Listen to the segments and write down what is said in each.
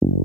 Pasukan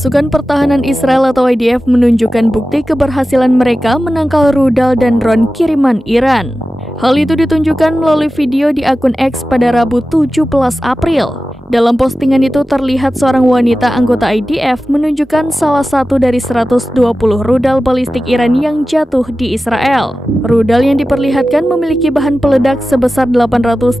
Pertahanan Israel atau IDF menunjukkan bukti keberhasilan mereka menangkal rudal dan drone kiriman Iran. Hal itu ditunjukkan melalui video di akun X pada Rabu 17 April. Dalam postingan itu terlihat seorang wanita anggota IDF menunjukkan salah satu dari 120 rudal balistik Iran yang jatuh di Israel. Rudal yang diperlihatkan memiliki bahan peledak sebesar 880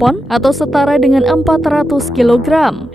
pon atau setara dengan 400 kg.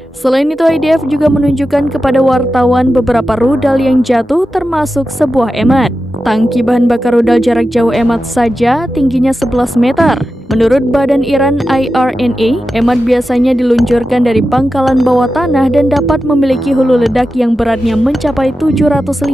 Selain itu IDF juga menunjukkan kepada wartawan beberapa rudal yang jatuh termasuk sebuah emat. Tangki bahan bakar rudal jarak jauh emat saja tingginya 11 meter. Menurut Badan Iran IRNA, emat biasanya diluncurkan dari pangkalan bawah tanah dan dapat memiliki hulu ledak yang beratnya mencapai 750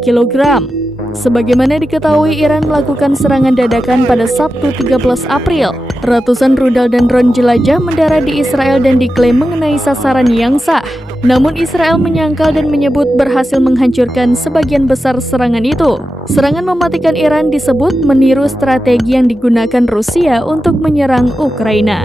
kg. Sebagaimana diketahui, Iran melakukan serangan dadakan pada Sabtu 13 April. Ratusan rudal dan drone jelajah mendarat di Israel dan diklaim mengenai sasaran yang sah. Namun Israel menyangkal dan menyebut berhasil menghancurkan sebagian besar serangan itu. Serangan mematikan Iran disebut meniru strategi yang digunakan Rusia untuk menyerang Ukraina.